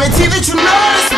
guarantee that you notice